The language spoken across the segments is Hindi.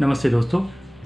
नमस्ते दोस्तों,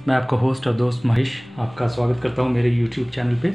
मैं आपका होस्ट और दोस्त महेश आपका स्वागत करता हूँ मेरे YouTube चैनल पे।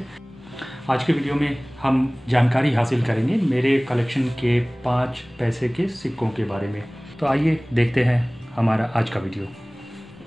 आज के वीडियो में हम जानकारी हासिल करेंगे मेरे कलेक्शन के पाँच पैसे के सिक्कों के बारे में। तो आइए देखते हैं हमारा आज का वीडियो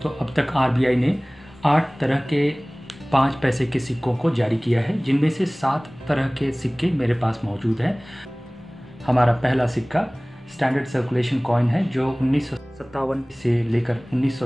तो अब तक आरबीआई ने आठ तरह के पाँच पैसे के सिक्कों को जारी किया है, जिनमें से सात तरह के सिक्के मेरे पास मौजूद हैं। हमारा पहला सिक्का स्टैंडर्ड सर्कुलेशन कॉइन है, जो उन्नीस सौ सत्तावन से लेकर उन्नीस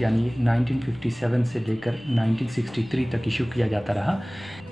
यानी 1957 से लेकर 1963 तक इशू किया जाता रहा।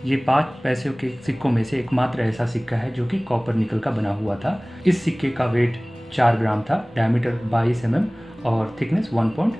ये पाँच पैसों के सिक्कों में से एकमात्र ऐसा सिक्का है, जो कि कॉपर निकल का बना हुआ था। इस सिक्के का वेट चार ग्राम था डायमीटर 22 एम और थिकनेस 1.6 पॉइंट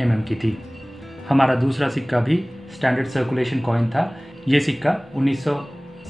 mm की थी। हमारा दूसरा सिक्का भी स्टैंडर्ड सर्कुलेशन कॉइन था। ये सिक्का उन्नीस सौ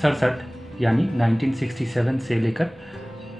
सड़सठ, यानी 1967 से लेकर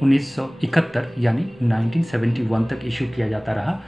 1971 यानी 1971 तक इशू किया जाता रहा।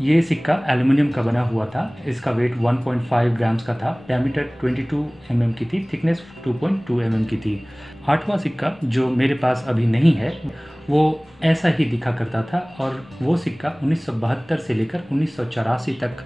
ये सिक्का एल्युमिनियम का बना हुआ था। इसका वेट 1.5 ग्राम्स का था। डायमीटर 22 एम mm की थी। थिकनेस 2.2 एम mm की थी। आठवां सिक्का जो मेरे पास अभी नहीं है, वो ऐसा ही दिखा करता था और वो सिक्का 1972 से लेकर उन्नीस सौ चौरासी तक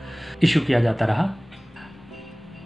इशू किया जाता रहा।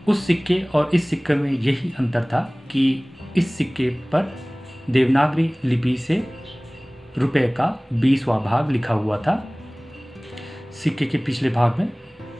उस सिक्के और इस सिक्के में यही अंतर था कि इस सिक्के पर देवनागरी लिपि से रुपए का बीसवा भाग लिखा हुआ था। सिक्के के पिछले भाग में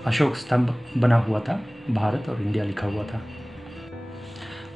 अशोक स्तंभ बना हुआ था, भारत और इंडिया लिखा हुआ था।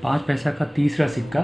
पाँच पैसा का तीसरा सिक्का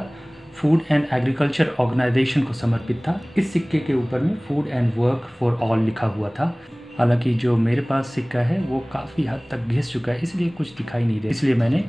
फ़ूड एंड एग्रीकल्चर ऑर्गेनाइजेशन को समर्पित था। इस सिक्के के ऊपर में food and work for all लिखा हुआ था। हालाँकि जो मेरे पास सिक्का है, वो काफ़ी हद तक घिस चुका है, इसलिए कुछ दिखाई नहीं दे इसलिए मैंने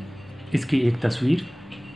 इसकी एक तस्वीर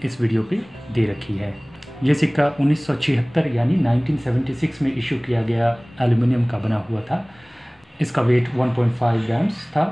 इस वीडियो पे दे रखी है। ये सिक्का उन्नीस सौ छिहत्तर यानी 1976 में इशू किया गया एल्युमिनियम का बना हुआ था। इसका वेट 1.5 ग्राम्स था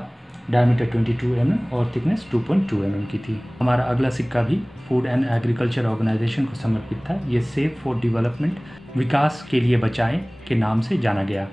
डायमीटर 22 एम mm और थिकनेस 2.2 एम mm की थी। हमारा अगला सिक्का भी फ़ूड एंड एग्रीकल्चर ऑर्गेनाइजेशन को समर्पित था। ये सेफ़ फॉर डेवलपमेंट विकास के लिए बचाएँ के नाम से जाना गया।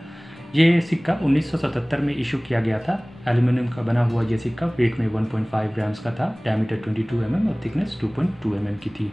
ये सिक्का 1977 में इशू किया गया था। एल्यूमिनियम का बना हुआ ये सिक्का वेट में 1.5 ग्राम्स का था डायमीटर 22 एम mm और थिकनेस 2.2 एम mm की थी।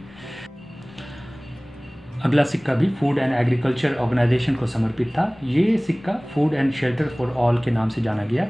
अगला सिक्का भी फ़ूड एंड एग्रीकल्चर ऑर्गेनाइजेशन को समर्पित था। ये सिक्का food and shelter for all के नाम से जाना गया।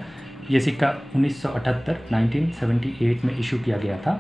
ये सिक्का 1978 1978 में इशू किया गया था।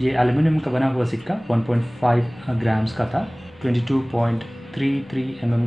ये एल्युमिनियम का बना हुआ सिक्का 1.5 ग्राम्स का था 22.33 mm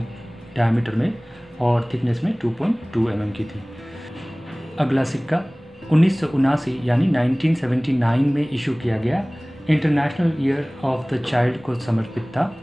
डायमीटर में और थिकनेस में 2.2 mm की थी। अगला सिक्का उन्नीस सौ उनासी, यानी 1979 में इशू किया गया। International year of the child को समर्पित था।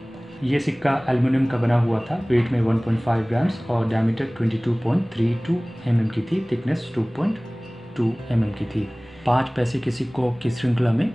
ये सिक्का एल्युमिनियम का बना हुआ था वेट में 1.5 ग्राम्स और डायमीटर 22.32 mm की थी थिकनेस 2.2 mm की थी। पाँच पैसे के सिक्कों की श्रृंखला में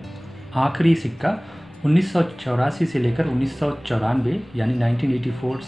आखिरी सिक्का उन्नीस सौ चौरासी से लेकर उन्नीस सौ चौरानवे, यानी 1984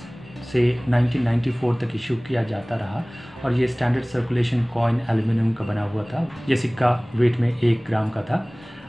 से 1994 तक इशू किया जाता रहा और ये स्टैंडर्ड सर्कुलेशन कॉइन एल्युमिनियम का बना हुआ था। ये सिक्का वेट में एक ग्राम का था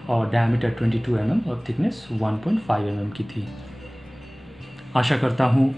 और डायमीटर 22 एम mm और थिकनेस 1.5 एम mm की थी। आशा करता हूँ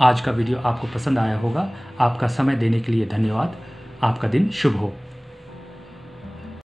आज का वीडियो आपको पसंद आया होगा। आपका समय देने के लिए धन्यवाद। आपका दिन शुभ हो।